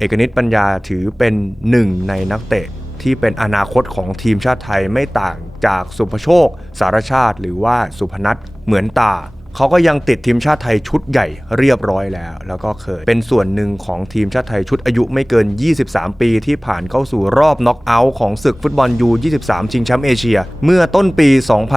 เอกนิตปัญญาถือเป็นหนึ่งในนักเตะที่เป็นอนาคตของทีมชาติไทยไม่ต่างจากสุภโชค สารชาติ หรือว่าสุพนัทเหมือนตา เขาก็ยังติดทีมชาติไทยชุดใหญ่เรียบร้อยแล้ว แล้วก็เคยเป็นส่วนหนึ่งของทีมชาติไทยชุดอายุไม่เกิน 23 ปีที่ผ่านเข้าสู่รอบน็อกเอาท์ของศึกฟุตบอลยู23 ชิงแชมป์เอเชีย เมื่อต้นปี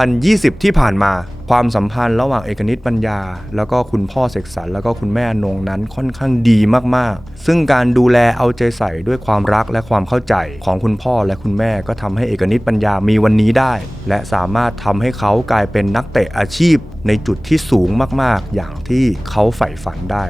2020 ที่ผ่านมาความสัมพันธ์ระหว่างเอกนิตปัญญา แล้วก็คุณพ่อเสกสรรแล้วก็คุณแม่นงนั้นค่อนข้างดีมากๆ ซึ่งการดูแลเอาใจใส่ด้วยความรักและความเข้าใจของคุณพ่อและคุณแม่ก็ทำให้เอกนิตปัญญามีวันนี้ได้ และสามารถทำให้เขากลายเป็นนักเตะอาชีพในจุดที่สูงมากๆ อย่างที่เขาใฝ่ฝันได้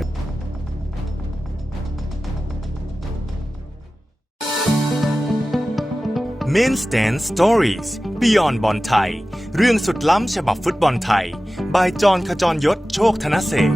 m i n s t a n Stories Beyond บอลไทย เรื่องสุดล้ำฉบับฟุตบอลไทย บายจอนขจรยศโชคธนเศษ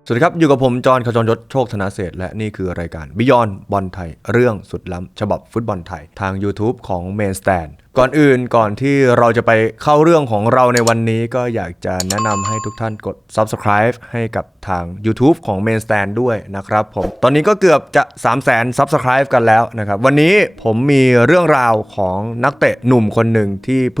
สวัสดีครับ อยู่กับผม จอนขจรยศโชคธนเศษและนี่คือรายการ Beyond บอลไทย เรื่องสุดล้ำฉบับฟุตบอลไทย ทาง YouTube ของ Main Stand ก่อนอื่นก่อนที่เราจะไปเข้าเรื่องของเราในวันนี้ก็อยากจะแนะนำให้ทุกท่านกด Subscribe ให้กับทาง YouTube ของ Main Stand ด้วยนะครับผม ตอนนี้ก็เกือบจะ 3 0 0 0 0 0 Subscribe กันแล้วนะครับ วันนี้ผมมีเรื่องราวของนักเตะหนุ่มคนหนึ่งที่เ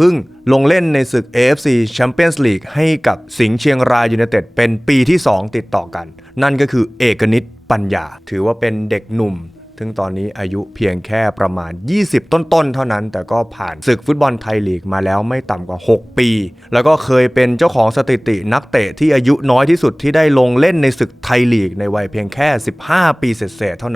พิ่งลงเล่นในศึก AFC Champions League ให้กับสิงห์เชียงรายยูไนเต็ดเป็นปีที่ 2 ติดต่อกัน นั่นก็คือเอกนิตปัญญา ถือว่าเป็นเด็กหนุ่ม ซึ่งตอนนี้อายุเพียงแค่ประมาณ 20 ต้นๆ เท่านั้น แต่ก็ผ่านศึกฟุตบอลไทยลีกมาแล้วไม่ต่ำกว่า 6 ปี แล้วก็เคยเป็นเจ้าของสถิตินักเตะที่อายุน้อยที่สุดที่ได้ลงเล่นในศึกไทยลีกในวัยเพียงแค่ 15 ปีเศษๆเท่า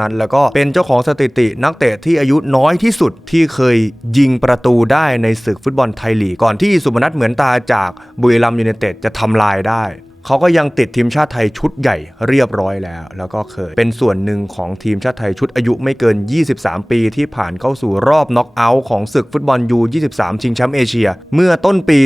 นั้น แล้วก็เป็นเจ้าของสถิตินักเตะที่อายุน้อยที่สุดที่เคยยิงประตูได้ในศึกฟุตบอลไทยลีกก่อนที่สุพนัทเหมือนตาจากบุรีรัมย์ยูไนเต็ดจะทำลายได้ เขาก็ยังติดทีมชาติไทยชุดใหญ่เรียบร้อยแล้ว แล้วก็เคยเป็นส่วนหนึ่งของทีมชาติไทยชุดอายุไม่เกิน 23 ปีที่ผ่านเข้าสู่รอบน็อกเอาท์ของศึกฟุตบอลยู23ชิงแชมป์เอเชีย เมื่อต้นปี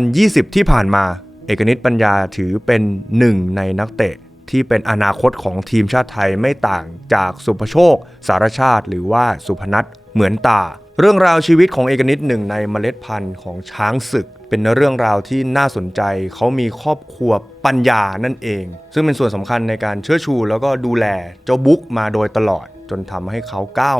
2020 ที่ผ่านมา เอกนิตปัญญาถือเป็นหนึ่งในนักเตะที่เป็นอนาคตของทีมชาติไทยไม่ต่างจากสุภโชค สารชาติ หรือว่าสุพนัท เหมือนตา เรื่องราวชีวิตของเอกนิตหนึ่งในเมล็ดพันธุ์ของช้างศึก เป็นเรื่องราวที่น่าสนใจ เขามีครอบครัวปัญญานั่นเอง ซึ่งเป็นส่วนสำคัญในการเชื้อชูแล้วก็ดูแลเจ้าบุ๊กมาโดยตลอด จนทำให้เขาก้าว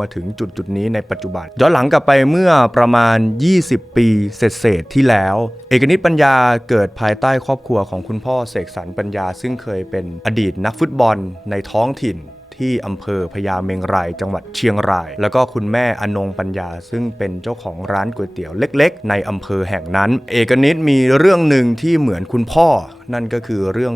มาถึงจุดจุดนี้ในปัจจุบัน ย้อนหลังกลับไปเมื่อประมาณ 20 ปีเศษๆที่แล้ว เอกนิตปัญญาเกิดภายใต้ครอบครัวของคุณพ่อเสกสรรปัญญา ซึ่งเคยเป็นอดีตนักฟุตบอลในท้องถิ่น ที่อำเภอพญาเมงราย จังหวัดเชียงราย แล้วก็คุณแม่อนงปัญญา ซึ่งเป็นเจ้าของร้านก๋วยเตี๋ยวเล็ก ๆ ในอำเภอแห่งนั้น เอกนิตมีเรื่องหนึ่งที่เหมือนคุณพ่อ นั่นก็คือเรื่อง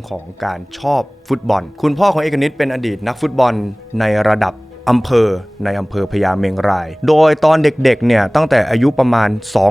ของการชอบฟุตบอล คุณพ่อของเอกนิตเป็นอดีตนักฟุตบอลในระดับ อำเภอในอำเภอพญาเมงราย โดยตอนเด็กๆ เนี่ย ตั้งแต่อายุประมาณ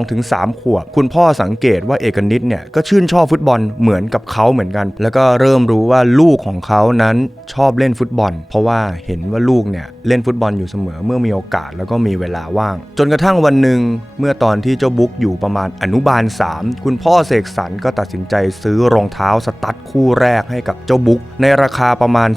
2-3 ขวบ คุณพ่อสังเกตว่าเอกนิตเนี่ย ก็ชื่นชอบฟุตบอลเหมือนกับเขาเหมือนกัน แล้วก็เริ่มรู้ว่าลูกของเขานั้นชอบเล่นฟุตบอล เพราะว่าเห็นว่าลูกเนี่ย เล่นฟุตบอลอยู่เสมอเมื่อมีโอกาสแล้วก็มีเวลาว่าง จนกระทั่งวันหนึ่งเมื่อตอนที่เจ้าบุ๊กอยู่ประมาณอนุบาล 3 คุณพ่อเสกสรรก็ตัดสินใจซื้อรองเท้าสตั๊ดคู่แรกให้กับเจ้าบุ๊กในราคาประมาณ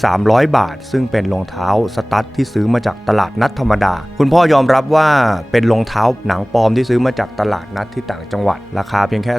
2-300 บาท ซึ่งเป็นรองเท้าสตั๊ดที่ซื้อมาจากตลาดนัดธรรมดา คุณพ่อยอมรับว่าเป็นรองเท้าหนังปลอมที่ซื้อมาจากตลาดนัดที่ต่างจังหวัด ราคาเพียงแค่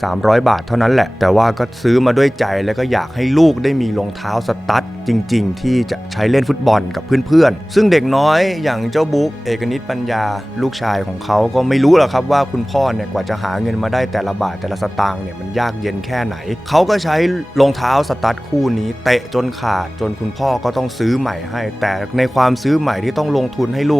2-300 บาทเท่านั้นแหละ แต่ว่าก็ซื้อมาด้วยใจแล้วก็อยากให้ลูกได้มีรองเท้าสตั๊ดจริง ๆ ที่จะใช้เล่นฟุตบอลกับเพื่อนๆ ซึ่งเด็กน้อยอย่างเจ้าบุ๊กเอกนิตปัญญาลูกชายของเขาก็ไม่รู้หรอกครับว่าคุณพ่อเนี่ยกว่าจะหาเงินมาได้แต่ละบาทแต่ละสตางค์เนี่ยมันยากเย็นแค่ไหน เขาก็ใช้รองเท้าสตั๊ดคู่นี้เตะจนขาดจนคุณพ่อก็ต้องซื้อใหม่ให้ แต่ในความซื้อใหม่ที่ต้องลงทุนให้ลู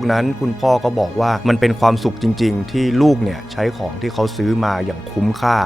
กนั้น คุณพ่อก็บอกว่ามันเป็นความสุขจริง ๆ ที่ลูกเนี่ยใช้ของที่เขาซื้อมาอย่างคุ้มค่า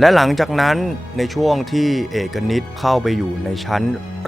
และหลังจากนั้นในช่วงที่เอกนิตเข้าไปอยู่ในชั้น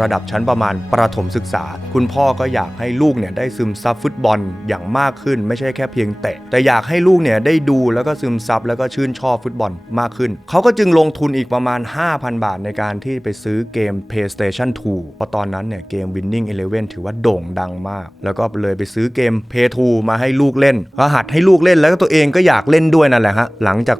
ระดับชั้นประมาณประถมศึกษา คุณพ่อก็อยากให้ลูกเนี่ยได้ซึมซับฟุตบอลอย่างมากขึ้น ไม่ใช่แค่เพียงเตะ แต่อยากให้ลูกเนี่ยได้ดูแล้วก็ซึมซับแล้วก็ชื่นชอบฟุตบอลมากขึ้น เขาก็จึงลงทุนอีกประมาณ 5,000 บาทในการที่ไปซื้อเกม PlayStation 2 เพราะตอนนั้นเนี่ยเกม Winning Eleven ถือว่าโด่งดังมาก แล้วก็เลยไปซื้อเกม Play 2 มาให้ลูกเล่นก็หัดให้ลูกเล่นแล้วก็ตัวเองก็อยากเล่นด้วยนั่นแหละฮะหลังจาก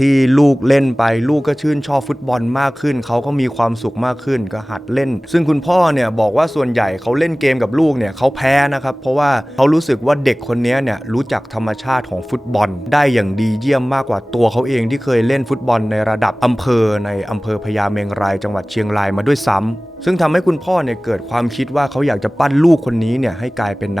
ที่ลูกเล่นไปลูกก็ชื่นชอบฟุตบอลมากขึ้น เขาก็มีความสุขมากขึ้นก็หัดเล่น ซึ่งคุณพ่อเนี่ยบอกว่าส่วนใหญ่เขาเล่นเกมกับลูกเนี่ยเขาแพ้นะครับ เพราะว่าเขารู้สึกว่าเด็กคนนี้เนี่ยรู้จักธรรมชาติของฟุตบอล ได้อย่างดีเยี่ยมมากกว่าตัวเขาเองที่เคยเล่นฟุตบอลในระดับอำเภอในอำเภอพญาเมงรายจังหวัดเชียงรายมาด้วยซ้ำ ซึ่งทำให้คุณพ่อเนี่ยเกิดความคิดว่าเขาอยากจะปั้นลูกคนนี้เนี่ยให้กลายเป็นนั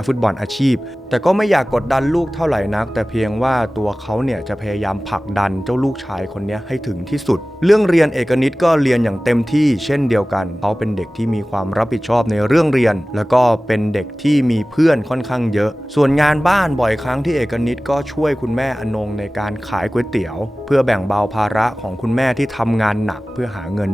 กฟุตบอลอาชีพ แต่ก็ไม่อยากกดดันลูกเท่าไหร่นัก แต่เพียงว่าตัวเขาเนี่ยจะพยายามผลักดันเจ้าลูกชายคนนี้ให้ถึงที่สุด เรื่องเรียนเอกนิตก็เรียนอย่างเต็มที่เช่นเดียวกัน เขาเป็นเด็กที่มีความรับผิดชอบในเรื่องเรียน แล้วก็เป็นเด็กที่มีเพื่อนค่อนข้างเยอะ ส่วนงานบ้านบ่อยครั้งที่เอกนิตก็ช่วยคุณแม่อนงในการขายก๋วยเตี๋ยว เพื่อแบ่งเบาภาระของคุณแม่ที่ทำงานหนัก เพื่อหาเงิน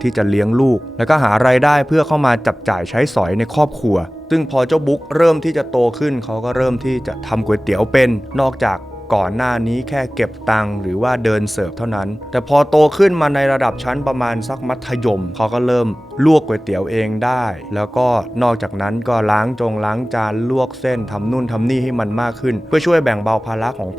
ที่จะเลี้ยงลูก แล้วก็หารายได้เพื่อเข้ามาจับจ่ายใช้สอยในครอบครัว ซึ่งพอเจ้าบุ๊กเริ่มที่จะโตขึ้นเขาก็เริ่มที่จะทำก๋วยเตี๋ยวเป็น นอกจากก่อนหน้านี้แค่เก็บตังค์หรือว่าเดินเสิร์ฟเท่านั้น แต่พอโตขึ้นมาในระดับชั้นประมาณสักมัธยมเขาก็เริ่มลวกก๋วยเตี๋ยวเองได้ แล้วก็นอกจากนั้นก็ล้างจงล้างจานลวกเส้นทำนู่นทำนี่ให้มันมากขึ้น เพื่อช่วยแบ่งเบาภาระของ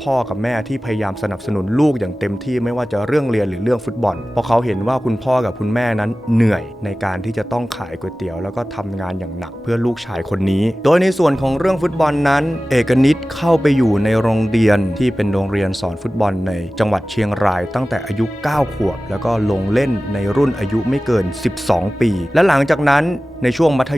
พ่อกับแม่ที่พยายามสนับสนุนลูกอย่างเต็มที่ไม่ว่าจะเรื่องเรียนหรือเรื่องฟุตบอลเพราะเขาเห็นว่าคุณพ่อกับคุณแม่นั้นเหนื่อยในการที่จะต้องขายก๋วยเตี๋ยว แล้วก็ทำงานอย่างหนักเพื่อลูกชายคนนี้ โดยในส่วนของเรื่องฟุตบอลนั้น เอกนิตเข้าไปอยู่ในโรงเรียนที่เป็นโรงเรียนสอนฟุตบอลในจังหวัดเชียงรายตั้งแต่อายุ 9 ขวบ แล้วก็ลงเล่นในรุ่นอายุไม่เกิน 12ปี และหลังจากนั้นในช่วงมัธ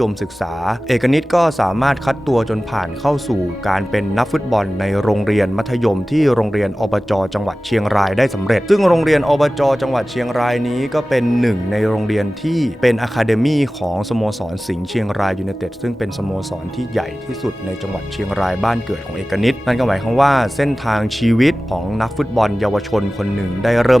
ยมศึกษา เอกนิตก็สามารถคัดตัวจนผ่านเข้าสู่การเป็นนักฟุตบอลในโรงเรียนมัธยมที่โรงเรียนอบจ จังหวัดเชียงรายได้สำเร็จ ซึ่งโรงเรียนอบจ จังหวัดเชียงรายนี้ก็เป็นหนึ่งในโรงเรียนที่เป็นอะคาเดมีของสโมสรสิงห์เชียงรายยูไนเต็ดซึ่งเป็นสโมสรที่ใหญ่ที่สุดในจังหวัดเชียงรายบ้านเกิดของเอกนิตนั่นก็หมายความว่าเส้นทางชีวิตของนักฟุตบอลเยาวชนคนหนึ่งได้เริ่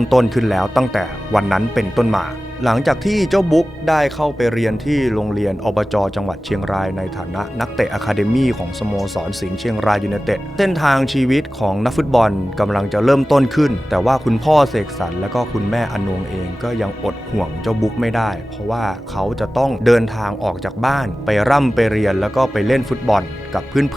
มต้นขึ้นแล้วตั้งแต่วันนั้นเป็นต้นมา หลังจากที่เจ้าบุ๊กได้เข้าไปเรียนที่โรงเรียนอบจจังหวัดเชียงรายในฐานะนักเตะอะคาเดมี่ของสโมสรสิงห์เชียงรายยูไนเต็ดเส้นทางชีวิตของนักฟุตบอลกำลังจะเริ่มต้นขึ้น แต่ว่าคุณพ่อเสกสรรและก็คุณแม่อนงเองก็ยังอดห่วงเจ้าบุ๊กไม่ได้ เพราะว่าเขาจะต้องเดินทางออกจากบ้านไปร่ำไปเรียนแล้วก็ไปเล่นฟุตบอลกับเ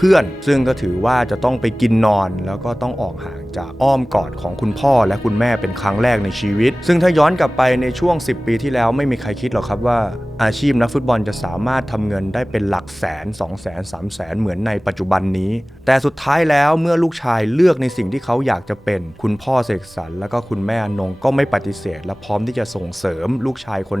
พื่อนๆ ซึ่งก็ถือว่าจะต้องไปกินนอน แล้วก็ต้องออกห่างจากอ้อมกอดของคุณพ่อและคุณแม่เป็นครั้งแรกในชีวิต ซึ่งถ้าย้อนกลับไปในช่วง 10 ปีที่แล้วไม่มีใครคิดหรอกครับว่าอาชีพนักฟุตบอลจะสามารถทำเงินได้เป็นหลักแสน2แสน3แสนเหมือนในปัจจุบันนี้ แต่สุดท้ายแล้วเมื่อลูกชายเลือกในสิ่งที่เขาอยากจะเป็น คุณพ่อเสกสรรแล้วก็คุณแม่นงก็ไม่ปฏิเสธ และพร้อมที่จะส่งเสริมลูกชายคน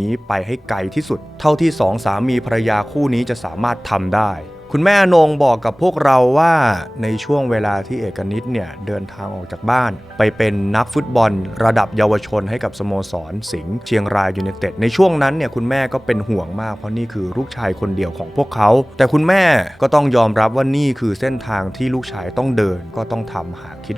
นี้ไปให้ไกลที่สุด เท่าที่สองสามีภรรยาคู่นี้จะสามารถทำได้ คุณแม่อนงบอกกับพวกเราว่าในช่วงเวลาที่เอกนิตเนี่ยเดินทางออกจากบ้าน ไปเป็นนักฟุตบอลระดับเยาวชนให้กับสโมสร สิงห์เชียงรายยูไนเต็ดในช่วงนั้นเนี่ยคุณแม่ก็เป็นห่วงมากเพราะนี่คือลูกชายคนเดียวของพวกเขา แต่คุณแม่ก็ต้องยอมรับว่านี่คือเส้นทางที่ลูกชายต้องเดินก็ต้องทำหากคิด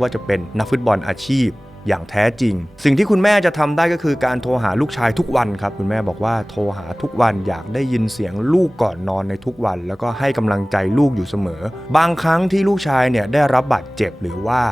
ว่าจะเป็นนักฟุตบอลอาชีพ อย่างแท้จริง สิ่งที่คุณแม่จะทำได้ก็คือการโทรหาลูกชายทุกวันครับ คุณแม่บอกว่าโทรหาทุกวันอยากได้ยินเสียงลูกก่อนนอนในทุกวัน แล้วก็ให้กำลังใจลูกอยู่เสมอ บางครั้งที่ลูกชายเนี่ยได้รับบาดเจ็บหรือว่า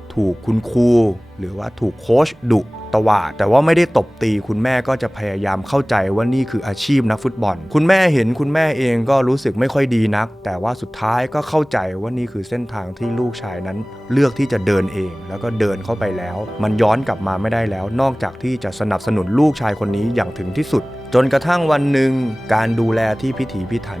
ถูกคุณครูหรือว่าถูกโค้ชดุ ตวาด แต่ว่าไม่ได้ตบตีคุณแม่ก็จะพยายามเข้าใจว่านี่คืออาชีพนักฟุตบอล คุณแม่เห็นคุณแม่เองก็รู้สึกไม่ค่อยดีนัก แต่ว่าสุดท้ายก็เข้าใจว่านี่คือเส้นทางที่ลูกชายนั้น เลือกที่จะเดินเอง แล้วก็เดินเข้าไปแล้ว มันย้อนกลับมาไม่ได้แล้ว นอกจากที่จะสนับสนุนลูกชายคนนี้อย่างถึงที่สุดจนกระทั่งวันหนึ่งการดูแลที่พิถีพิถัน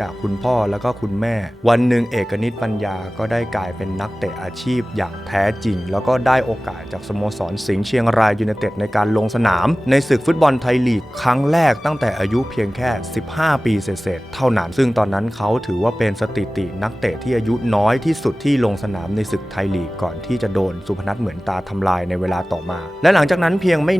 จากคุณพ่อแล้วก็คุณแม่ วันหนึ่งเอกนิตปัญญาก็ได้กลายเป็นนักเตะอาชีพอย่างแท้จริง แล้วก็ได้โอกาสจากสโมสรสิงห์เชียงรายยูไนเต็ดในการลงสนาม ในศึกฟุตบอลไทยลีกครั้งแรกตั้งแต่อายุเพียงแค่ 15 ปีเศษเท่านั้นซึ่งตอนนั้นเขาถือว่าเป็นสถิตินักเตะที่อายุน้อยที่สุดที่ลงสนามในศึกไทยลีกก่อนที่จะโดนสุพนัทเหมือนตาทำลายในเวลาต่อมา และหลังจากนั้นเพียงไม่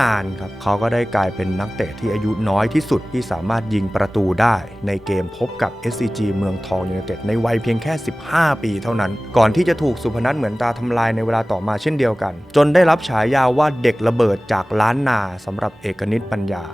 นานครับเขาก็ได้กลายเป็นนักเตะที่อายุน้อยที่สุดที่สามารถยิงประตูได้ในเกมพบกับ SCG เมืองทองยูไนเต็ดในวัยเพียงแค่ 15 ปีเท่านั้น ก่อนที่จะถูกสุพนัทเหมือนตาทำลายในเวลาต่อมาเช่นเดียวกัน จนได้รับฉายาว่าเด็กระเบิดจากล้านนาสำหรับเอกนิตปัญญา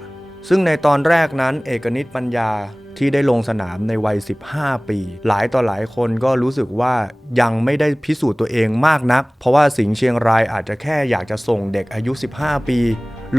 ซึ่งในตอนแรกนั้นเอกนิตปัญญา ที่ได้ลงสนามในวัย 15 ปี หลายต่อหลายคนก็รู้สึกว่ายังไม่ได้พิสูจน์ตัวเองมากนัก เพราะว่าสิงห์เชียงรายอาจจะแค่อยากจะส่งเด็กอายุ 15 ปี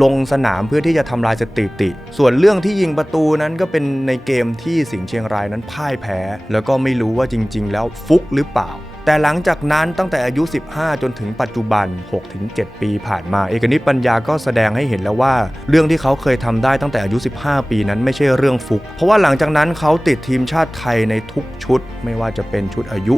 ลงสนามเพื่อที่จะทำลายสถิติ ส่วนเรื่องที่ยิงประตูนั้นก็เป็นในเกมที่สิงห์เชียงรายนั้นพ่ายแพ้ แล้วก็ไม่รู้ว่าจริง ๆ แล้วฟุกหรือเปล่า แต่หลังจากนั้นตั้งแต่อายุ 15 จนถึงปัจจุบัน 6-7 ปีผ่านมา เอกนิตปัญญาก็แสดงให้เห็นแล้วว่า เรื่องที่เขาเคยทำได้ตั้งแต่อายุ 15 ปีนั้นไม่ใช่เรื่องฟุก เพราะว่าหลังจากนั้นเขาติดทีมชาติไทยในทุกชุด ไม่ว่าจะเป็นชุดอายุ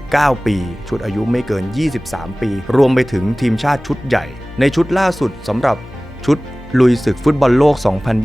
19 ปี ชุดอายุไม่เกิน 23 ปี รวมไปถึงทีมชาติชุดใหญ่ ในชุดล่าสุดสำหรับชุด ลุยศึกฟุตบอลโลก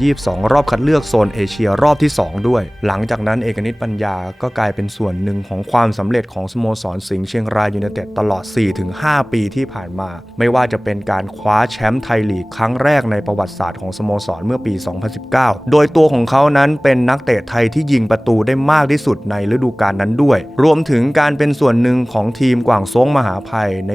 2022 รอบคัดเลือกโซนเอเชียรอบที่ 2 ด้วย หลังจากนั้นเอกนิตปัญญาก็กลายเป็นส่วนหนึ่งของความสำเร็จของสโมสรสิงห์เชียงรายยูไนเต็ดตลอด 4-5 ปีที่ผ่านมา ไม่ว่าจะเป็นการคว้าแชมป์ไทยลีกครั้งแรกในประวัติศาสตร์ของสโมสรเมื่อปี 2019 โดยตัวของเขานั้นเป็นนักเตะไทยที่ยิงประตูได้มากที่สุดในฤดูกาลนั้นด้วย รวมถึงการเป็นส่วนหนึ่งของทีมกวางซงมหาภัยใน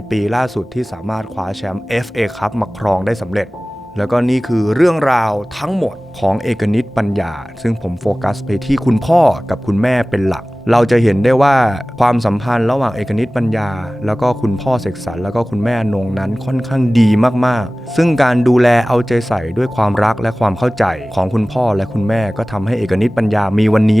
ปีล่าสุดที่สามารถคว้าแชมป์ FA คัพมาครองได้สำเร็จ แล้วก็นี่คือเรื่องราวทั้งหมดของเอกนิตปัญญา ซึ่งผมโฟกัสไปที่คุณพ่อกับคุณแม่เป็นหลัก เราจะเห็นได้ว่าความสัมพันธ์ระหว่างเอกนิตปัญญา แล้วก็คุณพ่อเสกสรรแล้วก็คุณแม่นงนั้นค่อนข้างดีมากๆ ซึ่งการดูแลเอาใจใส่ด้วยความรักและความเข้าใจของคุณพ่อและคุณแม่ก็ทำให้เอกนิตปัญญามีวันนี้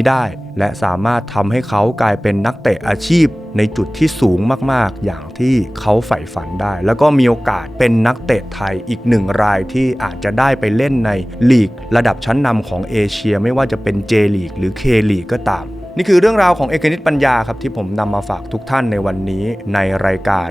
ได้ และสามารถทำให้เขากลายเป็นนักเตะอาชีพ ในจุดที่สูงมากๆ อย่างที่เขาใฝ่ฝันได้ แล้วก็มีโอกาสเป็นนักเตะไทยอีกหนึ่งรายที่อาจจะได้ไปเล่นในลีก ระดับชั้นนำของเอเชียไม่ว่าจะเป็น J ลีกหรือ K ลีกก็ตาม นี่คือเรื่องราวของเอกนิตปัญญาครับที่ผมนำมาฝากทุกท่านในวันนี้ในรายการ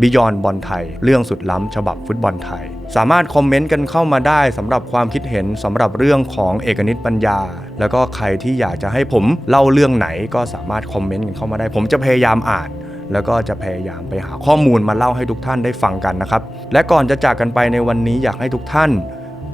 บิยอนบอลไทย เรื่องสุดล้ำฉบับฟุตบอลไทย สามารถคอมเมนต์กันเข้ามาได้สำหรับความคิดเห็นสำหรับเรื่องของเอกนิตปัญญา แล้วก็ใครที่อยากจะให้ผมเล่าเรื่องไหนก็สามารถคอมเมนต์กันเข้ามาได้ ผมจะพยายามอ่าน แล้วก็จะพยายามไปหาข้อมูลมาเล่าให้ทุกท่านได้ฟังกันนะครับ และก่อนจะจากกันไปในวันนี้อยากให้ทุกท่าน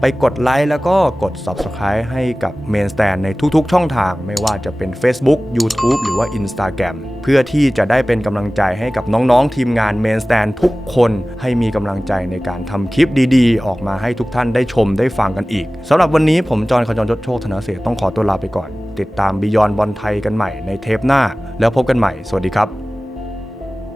ไปกดไลค์แล้วก็กด Subscribe ให้กับ Main Stand ในทุกๆ ช่องทาง ไม่ว่าจะเป็น Facebook YouTube หรือว่า Instagram เพื่อที่จะได้เป็นกำลังใจให้กับน้องๆ ทีมงาน Main Stand ทุกคนให้มีกำลังใจในการทำคลิปดีๆ ออกมาให้ทุกท่านได้ชมได้ฟังกันอีกสำหรับวันนี้ผมจอห์นขจรยศโชคธนเศรษฐ์ต้องขอตัวลาไปก่อน ติดตามบิยอนบอลไทยกันใหม่ในเทปหน้า แล้วพบกันใหม่ สวัสดีครับ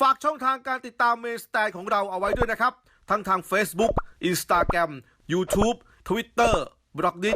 ฝากช่องทางการติดตามเมนสแตนของเราเอาไว้ด้วยนะครับ ทั้งทาง Facebook Instagram YouTube Twitter บล็อกดิ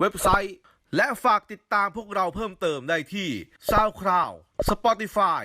เว็บไซต์ และฝากติดตามพวกเราเพิ่มเติมได้ที่ SoundCloud Spotify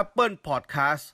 Apple Podcast